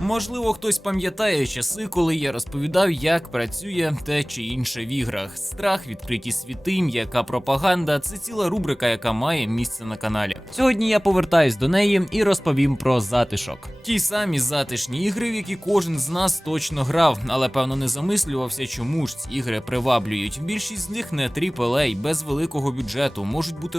Можливо, хтось пам'ятає часи, коли я розповідав, як працює те чи інше в іграх. Страх, відкриті світи, м'яка пропаганда це ціла рубрика, яка має місце на каналі. Сьогодні я повертаюсь до неї і розповім про затишок. Ті самі затишні ігри, в які кожен з нас точно грав, але певно не замислювався, чому ж ці ігри приваблюють. Більшість з них не AAA, без великого бюджету, можуть бути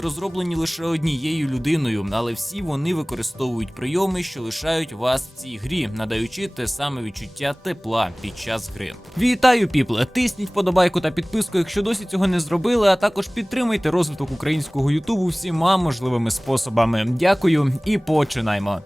розроблені лише однією людиною, але всі вони використовують прийоми, що лишають вас в цій грі, надаючи те саме відчуття тепла під час гри. Вітаю, піпле! Тисніть вподобайку та підписку, якщо досі цього не зробили, а також підтримуйте розвиток українського Ютубу всіма можливими способами. Дякую і починаємо.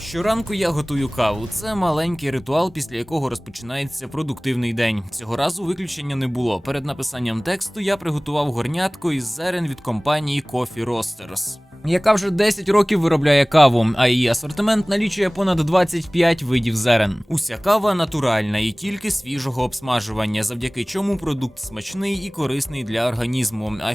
Щоранку я готую каву. Це маленький ритуал, після якого розпочинається продуктивний день. Цього разу виключення не було. Перед написанням тексту я приготував горнятко із зерен від компанії Coffee Roasters. Яка вже 10 років виробляє каву, а її асортимент налічує понад 25 видів зерен. Уся кава натуральна і тільки свіжого обсмажування, завдяки чому продукт смачний і корисний для організму. А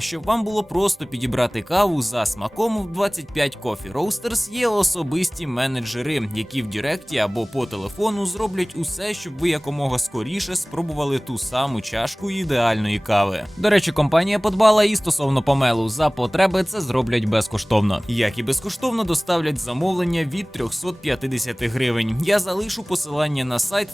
щоб вам було просто підібрати каву за смаком, в 25 Coffee Roasters є особисті менеджери, які в Директі або по телефону зроблять усе, щоб ви якомога скоріше спробували ту саму чашку ідеальної кави. До речі, компанія подбала і стосовно помелу. За потреби це зроблять безкоштовно. Як і безкоштовно доставлять замовлення від 350 гривень. Я залишу посилання на сайт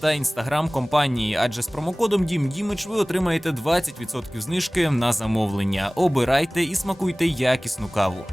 та інстаграм компанії, адже з промокодом DIMDIMAGE ви отримаєте 20% знижки на замовлення. Обирайте і смакуйте якісну каву.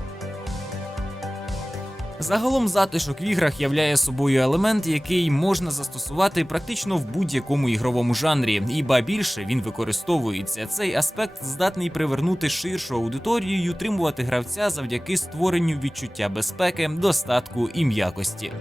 Загалом затишок в іграх являє собою елемент, який можна застосувати практично в будь-якому ігровому жанрі, і ба більше він використовується. Цей аспект здатний привернути ширшу аудиторію і утримувати гравця завдяки створенню відчуття безпеки, достатку і м'якості.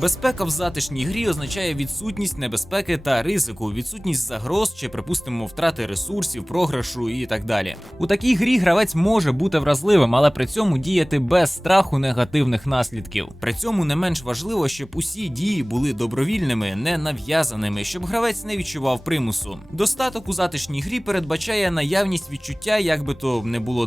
Безпека в затишній грі означає відсутність небезпеки та ризику, відсутність загроз чи, припустимо, втрати ресурсів, програшу і так далі. У такій грі гравець може бути вразливим, але при цьому діяти без страху негативних наслідків. При цьому не менш важливо, щоб усі дії були добровільними, не нав'язаними, щоб гравець не відчував примусу. Достаток у затишній грі передбачає наявність відчуття, як би то не було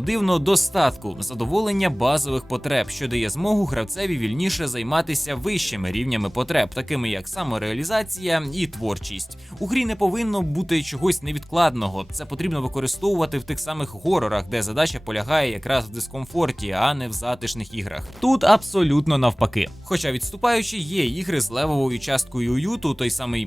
дивно, достатку, задоволення базових потреб, що дає змогу гравцеві вільніше займатися вищими рівнями потреб, такими як самореалізація і творчість. У грі не повинно бути чогось невідкладного. Це потрібно використовувати в тих самих горорах, де задача полягає якраз в дискомфорті, а не в затишних іграх. Тут абсолютно навпаки. Хоча відступаючи, є ігри з левовою часткою уюту, той самий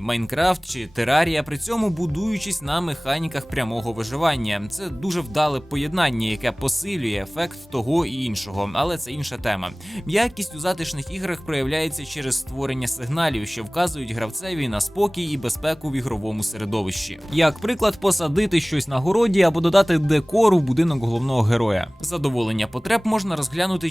Майнкрафт чи Терарія, при цьому будуючись на механіках прямого виживання. Це дуже вдале поєднання, яке посилює ефект того і іншого, але це інша тема. М'якість у затишних іграх проявляється через створення сигналів, що вказують гравцеві на спокій і безпеку в ігровому середовищі. Як приклад, посадити щось на городі або додати декору в будинок головного героя. Задоволення потреб можна розглянути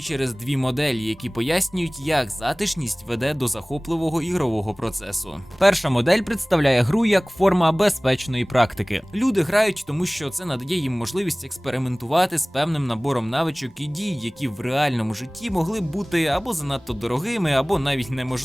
через дві моделі, які пояснюють, як затишність веде до захопливого ігрового процесу. Перша модель представляє гру як форма безпечної практики. Люди грають, тому що це надає їм можливість експериментувати з певним набором навичок і дій, які в реальному житті могли б бути або занадто дорогими, або навіть неможливими.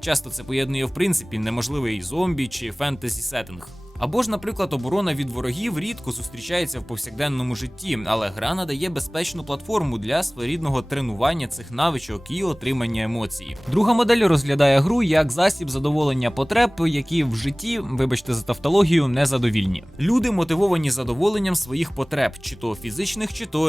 Часто це поєднує в принципі неможливий зомбі чи фентезі сеттинг. Або ж, наприклад, оборона від ворогів рідко зустрічається в повсякденному житті, але гра надає безпечну платформу для своєрідного тренування цих навичок і отримання емоцій. Друга модель розглядає гру як засіб задоволення потреб, які в житті, вибачте за тавтологію, незадовільні. Люди мотивовані задоволенням своїх потреб, чи то фізичних, чи то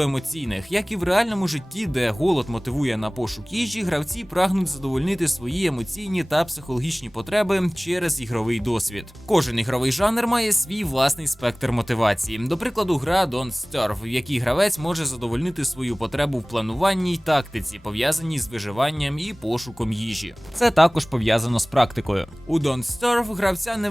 емоційних, як і в реальному житті, де голод мотивує на пошук їжі, гравці прагнуть задовольнити свої емоційні та психологічні потреби через ігровий досвід. Кожен ігровий жанр має свій власний спектр мотивації. До прикладу, гра Don't Starve, в якій гравець може задовольнити свою потребу в плануванні й тактиці, пов'язаній з виживанням і пошуком їжі. Це також пов'язано з практикою. У Don't Starve гравця не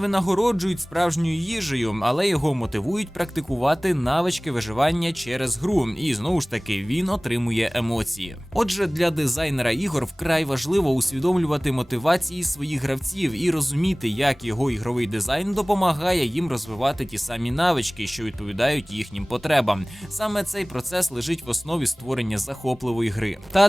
винагороджують справжньою їжею, але його мотивують практикувати навички виживання через гру, і знову ж таки він отримує емоції. Отже, для дизайнера ігор вкрай важливо усвідомлювати мотивації своїх гравців і розуміти, як його ігровий дизайн допомагає дозволяє їм розвивати ті самі навички, що відповідають їхнім потребам. Саме цей процес лежить в основі створення захопливої гри. Та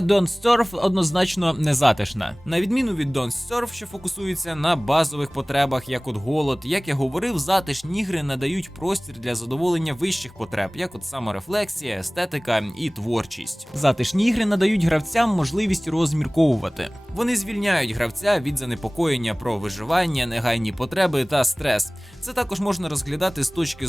Don't Surf однозначно не затишна. На відміну від Don't Surf, що фокусується на базових потребах, як от голод, як я говорив, затишні ігри надають простір для задоволення вищих потреб, як от саморефлексія, естетика і творчість. Затишні ігри надають гравцям можливість розмірковувати. Вони звільняють гравця від занепокоєння про виживання, негайні потреби та стрес. Це також можна розглядати з точки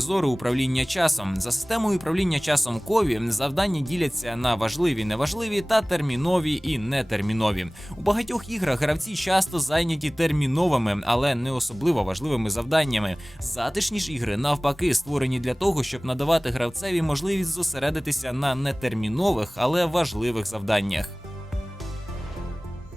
зору управління часом. За системою управління часом кові завдання діляться на важливі, неважливі та термінові і нетермінові. У багатьох іграх гравці часто зайняті терміновими, але не особливо важливими завданнями. Затишні ж ігри навпаки створені для того, щоб надавати гравцеві можливість зосередитися на нетермінових, але важливих завданнях.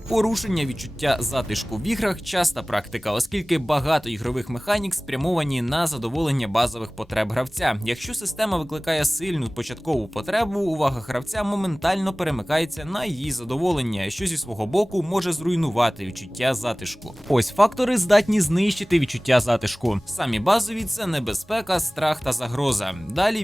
Порушення відчуття затишку в іграх часта практика, оскільки багато ігрових механік спрямовані на задоволення базових потреб гравця. Якщо система викликає сильну початкову потребу, увага гравця моментально перемикається на її задоволення, що зі свого боку може зруйнувати відчуття затишку. Ось фактори здатні знищити відчуття затишку. Самі базові це небезпека, страх та загроза. Далі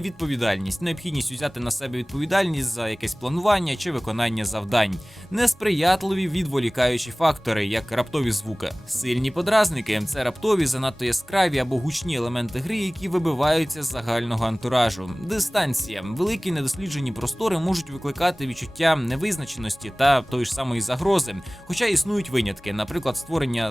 відповідальність, необхідність взяти на себе відповідальність за якесь планування чи виконання завдань, несприятливі відволікаючі фактори, як раптові звуки, сильні подразники це раптові, занадто яскраві або гучні елементи гри, які вибиваються з загального антуражу. Дистанція, великі недосліджені простори можуть викликати відчуття невизначеності та тої ж самої загрози, хоча існують винятки, наприклад, створення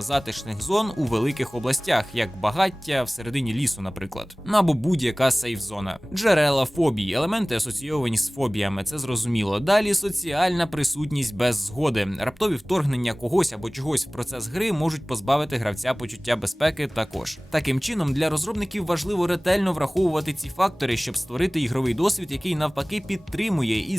затишних зон у великих областях, як багаття всередині лісу, наприклад, або будь-яка сейф-зона. Джерела фобій, елементи асоційовані з фобіями, це зрозуміло. Далі соціальна присутність без згоди, раптові вторгнення когось або чогось в процес гри можуть позбавити гравця почуття безпеки. Також таким чином для розробників важливо ретельно враховувати ці фактори, щоб створити ігровий досвід, який навпаки підтримує і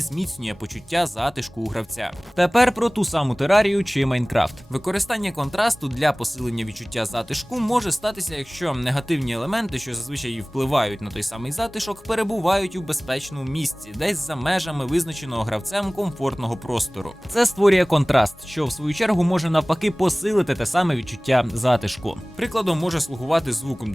зміцнює почуття затишку у гравця. Тепер про ту саму терарію чи Майнкрафт. Використання контрасту для посилення відчуття затишку може статися, якщо негативні елементи, що зазвичай впливають на той самий затишок, перебувають у безпечному місці, десь за межами визначеного гравцем комфортного простору. Це створює контраст, що в свою чергу може навпаки посилити те саме відчуття затишку. Прикладом може слугувати звуком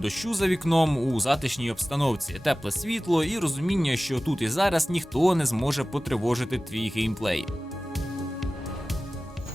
дощу за вікном у затишній обстановці, тепле світло і розуміння, що тут і зараз ніхто не зможе потривожити твій геймплей.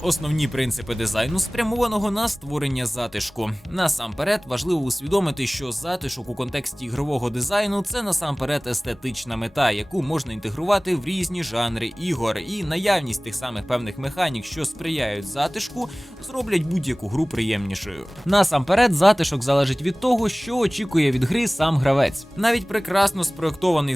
Основні принципи дизайну спрямованого на створення затишку. Насамперед важливо усвідомити, що затишок у контексті ігрового дизайну це насамперед естетична мета, яку можна інтегрувати в різні жанри ігор, і наявність тих самих певних механік, що сприяють затишку, зроблять будь-яку гру приємнішою. Насамперед, затишок залежить від того, що очікує від гри сам гравець. Навіть прекрасно спроектований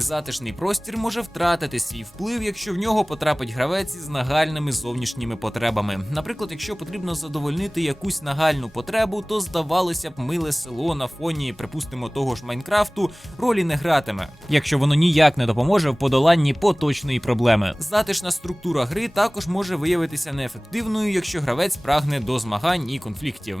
затишний простір може втратити свій вплив, якщо в нього потрапить гравець із нагальними зовнішніми потребами. Наприклад, якщо потрібно задовольнити якусь нагальну потребу, то здавалося б, миле село на фоні, припустимо, того ж Майнкрафту ролі не гратиме, якщо воно ніяк не допоможе в подоланні поточної проблеми. Затишна структура гри також може виявитися неефективною, якщо гравець прагне до змагань і конфліктів.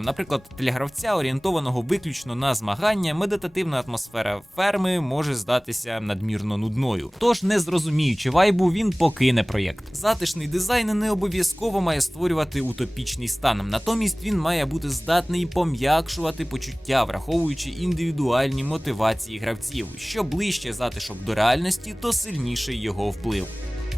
Наприклад, для гравця, орієнтованого виключно на змагання, медитативна атмосфера ферми може здатися надмірно нудною. Тож, не зрозуміючи вайбу, він покине проєкт. Затишний дизайн не обов'язково має створювати утопічний стан. Натомість він має бути здатний пом'якшувати почуття, враховуючи індивідуальні мотивації гравців. Що ближче затишок до реальності, то сильніший його вплив.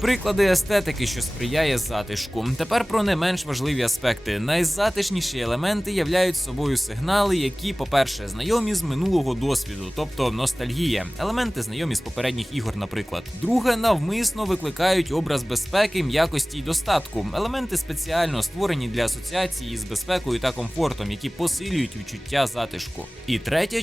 Приклади естетики, що сприяє затишку. Тепер про не менш важливі аспекти. Найзатишніші елементи являють собою сигнали, які, по-перше, знайомі з минулого досвіду, тобто ностальгія, елементи знайомі з попередніх ігор, наприклад. Друге, навмисно викликають образ безпеки, м'якості й достатку. Елементи спеціально створені для асоціації з безпекою та комфортом, які посилюють відчуття затишку. І третє,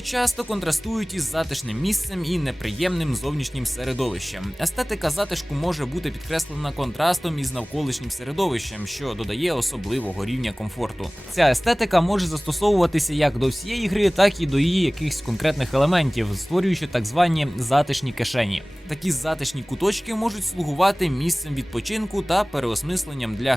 часто контрастують із затишним місцем і неприємним зовнішнім середовищем. Естетика затишку може бути підкреслена контрастом із навколишнім середовищем, що додає особливого рівня комфорту. Ця естетика може застосовуватися як до всієї гри, так і до її якихось конкретних елементів, створюючи так звані затишні кишені. Такі затишні куточки можуть слугувати місцем відпочинку та переосмисленням для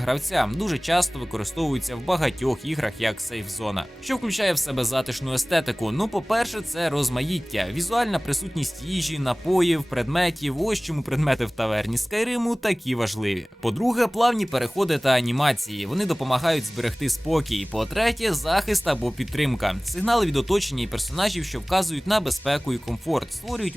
гравця. Дуже часто використовуються в багатьох іграх як сейф-зона, що включає в себе затишну естетику. Ну, по-перше, це розмаїття, візуальна присутність їжі, напоїв, предметів. Ось чому предмети в таверні Skyrim режиму такі важливі. По-друге, плавні переходи та анімації. Вони допомагають зберегти спокій. По-третє, захист або підтримка. Сигнали від оточення і персонажів, що вказують на безпеку і комфорт, створюють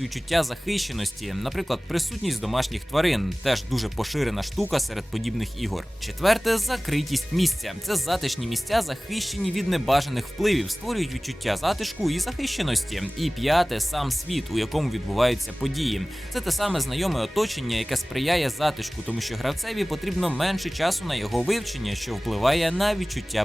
відчуття захищеності, наприклад, присутність домашніх тварин, теж дуже поширена штука серед подібних ігор. Четверте закритість місця. Це затишні місця, захищені від небажаних впливів, створюють відчуття затишку і захищеності. І п'яте сам світ, у якому відбуваються події. Це те саме знайоме оточення, яке сприяє затишку, тому що гравцеві потрібно менше часу на його вивчення, що впливає на відчуття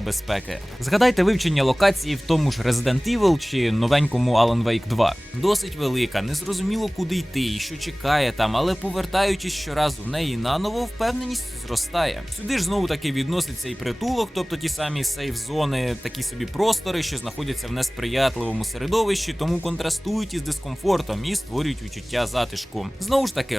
безпеки. Згадайте вивчення локації в тому ж Resident Evil чи новенькому Alan Wake 2. Досить велика, незрозуміло куди йти і що чекає там, але повертаючись щоразу в неї наново, впевненість зростає. Сюди ж знову таки відноситься і притулок, тобто ті самі сейф-зони, такі собі простори, що знаходяться в несприятливому середовищі, тому контрастують із дискомфортом і створюють відчуття затишку. Знову ж таки,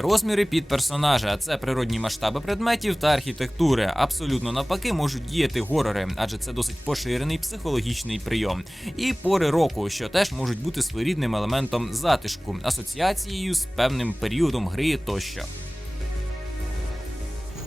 розміри під персонажа, це природні масштаби предметів та архітектури. Абсолютно навпаки можуть діяти горори, адже це досить поширений психологічний прийом. І пори року, що теж можуть бути своєрідним елементом затишку, асоціацією з певним періодом гри тощо.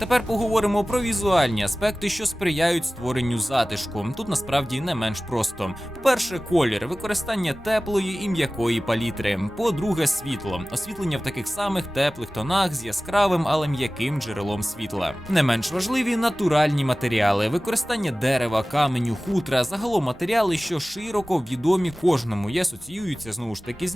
Тепер поговоримо про візуальні аспекти, що сприяють створенню затишку. Тут насправді не менш просто. По-перше, колір, використання теплої і м'якої палітри. По-друге, світло, освітлення в таких самих теплих тонах з яскравим, але м'яким джерелом світла. Не менш важливі натуральні матеріали, використання дерева, каменю, хутра, загалом матеріали, що широко відомі кожному і асоціюються знову ж таки з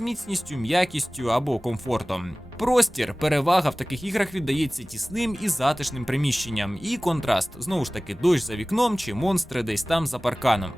міцністю, м'якістю або комфортом. Простір, перевага в таких іграх віддається тісним і затишним приміщенням, і контраст знову ж таки дощ за вікном чи монстри десь там за парканом.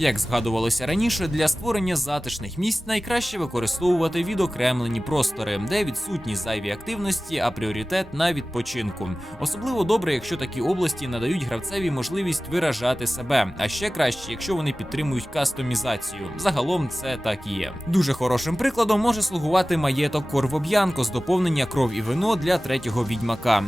Як згадувалося раніше, для створення затишних місць найкраще використовувати відокремлені простори, де відсутні зайві активності, а пріоритет на відпочинку. Особливо добре, якщо такі області надають гравцеві можливість виражати себе, а ще краще, якщо вони підтримують кастомізацію. Загалом це так і є. Дуже хорошим прикладом може слугувати маєток Корвоб'янко з доповнення кров і вино для третього відьмака.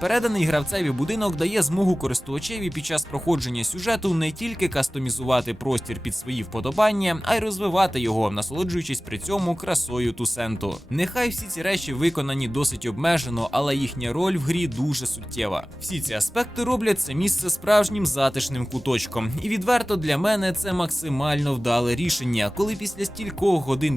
Переданий гравцеві будинок дає змогу користувачеві під час проходження сюжету не тільки кастомізувати простір під свої вподобання, а й розвивати його, насолоджуючись при цьому красою тусенту. Нехай всі ці речі виконані досить обмежено, але їхня роль в грі дуже суттєва. Всі ці аспекти роблять це місце справжнім затишним куточком. І відверто для мене це максимально вдале рішення, коли після стількох годин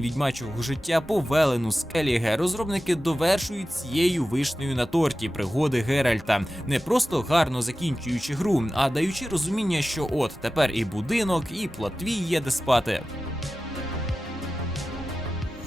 відьмачого життя по велену Скеліге розробники довершують цією вишнею на торті пригоди Геральта, не просто гарно закінчуючи гру, а даючи розуміння, що от тепер і будинок, і платві є де спати.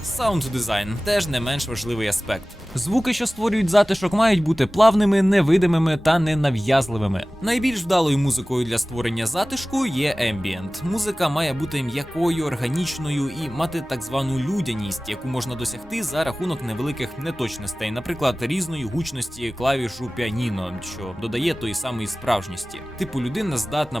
Саунд дизайн теж не менш важливий аспект. Звуки, що створюють затишок, мають бути плавними, невидимими та ненав'язливими. Найбільш вдалою музикою для створення затишку є ембієнт. Музика має бути м'якою, органічною і мати так звану людяність, яку можна досягти за рахунок невеликих неточностей, наприклад, різної гучності клавішу піаніно, що додає тої самої справжності. Типу людина здатна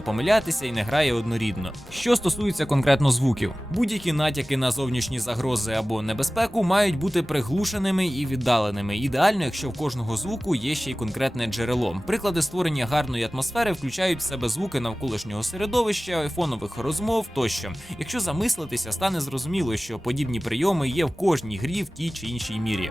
помилятися і не грає однорідно. Що стосується конкретно звуків, будь-які натяки на зовнішні загрози або небезпеку мають бути приглушеними і віддаленими. Ідеально, якщо в кожного звуку є ще й конкретне джерело. Приклади створення гарної атмосфери включають в себе звуки навколишнього середовища, фонових розмов тощо. Якщо замислитися, стане зрозуміло, що подібні прийоми є в кожній грі в тій чи іншій мірі.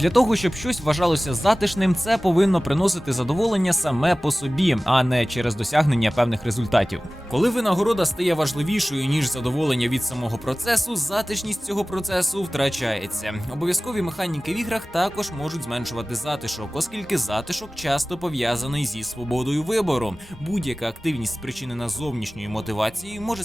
Для того, щоб щось вважалося затишним, це повинно приносити задоволення саме по собі, а не через досягнення певних результатів. Коли винагорода стає важливішою ніж задоволення від самого процесу, затишність цього процесу втрачається. Обов'язкові механіки в іграх також можуть зменшувати затишок, оскільки затишок часто пов'язаний зі свободою вибору. Будь-яка активність, спричинена зовнішньою мотивацією, може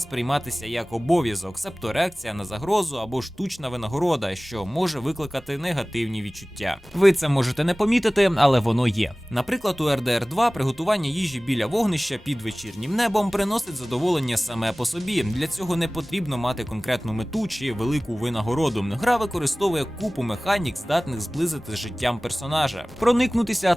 сприйматися як обов'язок, себто реакція на загрозу або штучна винагорода, що може викликати негативні відчуття. Ви це можете не помітити, але воно є. Наприклад, у RDR 2 приготування їжі біля вогнища під вечірнім небом приносить задоволення саме по собі. Для цього не потрібно мати конкретну мету чи велику винагороду. Гра використовує купу механік, здатних зблизити з життям персонажа, проникнутися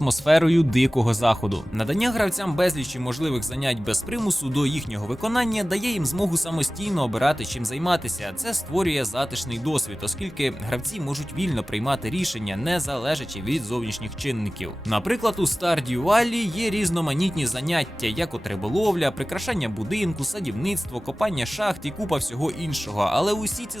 атмосферою дикого заходу. Надання гравцям безлічі можливих занять без примусу до їхнього виконання дає їм змогу самостійно обирати чим займатися. Це створює затишний досвід, оскільки гравці можуть вільно приймати рішення задоволення, не залежачи від зовнішніх чинників. Наприклад, у Stardew Valley є різноманітні заняття, як от риболовля, прикрашання будинку, садівництво, копання шахт і купа всього іншого. Але усі ці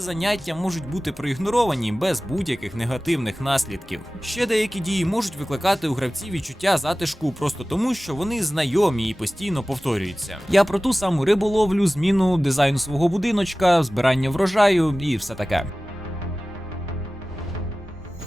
заняття можуть бути проігноровані без будь-яких негативних наслідків. Ще деякі дії можуть викликати у гравців відчуття затишку просто тому, що вони знайомі і постійно повторюються. Я про ту саму риболовлю, зміну дизайну свого будиночка, збирання врожаю і все таке.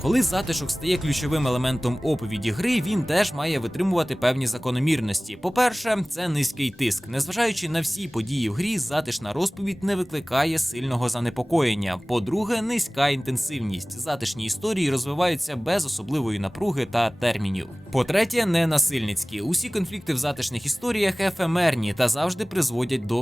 Коли затишок стає ключовим елементом оповіді гри, він теж має витримувати певні закономірності. По-перше, це низький тиск. Незважаючи на всі події в грі, затишна розповідь не викликає сильного занепокоєння. По-друге, низька інтенсивність. Затишні історії розвиваються без особливої напруги та термінів. По-третє, не насильницькі. Усі конфлікти в затишних історіях ефемерні та завжди призводять до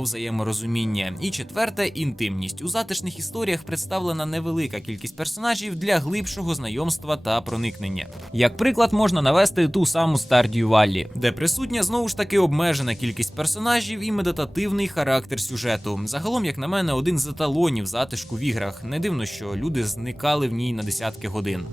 взаєморозуміння. І четверте, інтимність. У затишних історіях представлена невелика кількість персонажів для глибшого знайомства та проникнення. Як приклад, можна навести ту саму Stardew Valley, де присутня знову ж таки обмежена кількість персонажів і медитативний характер сюжету. Загалом, як на мене, один з еталонів затишку в іграх. Не дивно, що люди зникали в ній на десятки годин.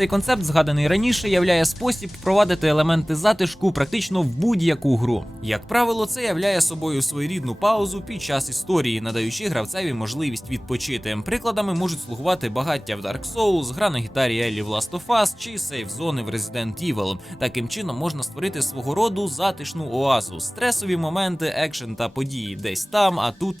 Цей концепт, згаданий раніше, являє спосіб впровадити елементи затишку практично в будь-яку гру. Як правило, це являє собою своєрідну паузу під час історії, надаючи гравцеві можливість відпочити. Прикладами можуть слугувати багаття в Dark Souls, гра на гітарі Еллі в Last of Us чи сейф-зони в Resident Evil. Таким чином можна створити свого роду затишну оазу, стресові моменти, екшен та події десь там, а тут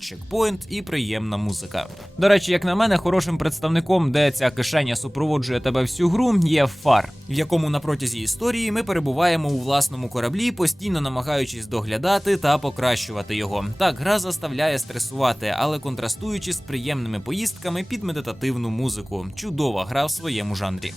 чекпоінт і приємна музика. До речі, як на мене, хорошим представником, де ця кишеня супроводжує тебе всю гру, є фар, в якому на протязі історії ми перебуваємо у власному кораблі, постійно намагаючись доглядати та покращувати його. Так, гра заставляє стресувати, але контрастуючи з приємними поїздками під медитативну музику. Чудова гра в своєму жанрі.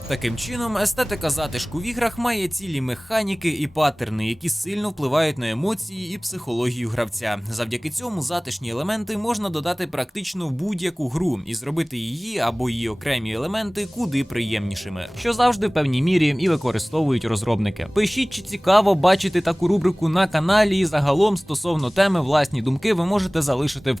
Таким чином, естетика затишку в іграх має цілі механіки і паттерни, які сильно впливають на емоції і психологію гравця. Завдяки цьому затишні елементи можна додати практично в будь-яку гру і зробити її або її окремі елементи куди приємнішими, що завжди в певній мірі і використовують розробники. Пишіть, чи цікаво бачити таку рубрику на каналі, і загалом стосовно теми власні думки ви можете залишити в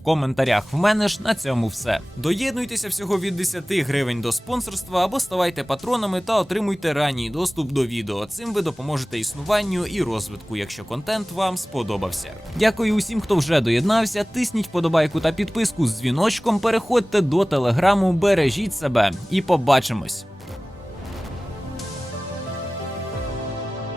коментарях. В мене ж на цьому все. Доєднуйтеся всього від 10 гривень до спонсорства або ставайте патронами та отримуйте ранній доступ до відео. Цим ви допоможете існуванню і розвитку, якщо контент вам сподобався. Дякую усім, хто вже доєднався. Тисніть подобайку та підписку з дзвіночком. Переходьте до телеграму, бережіть себе і побачимось.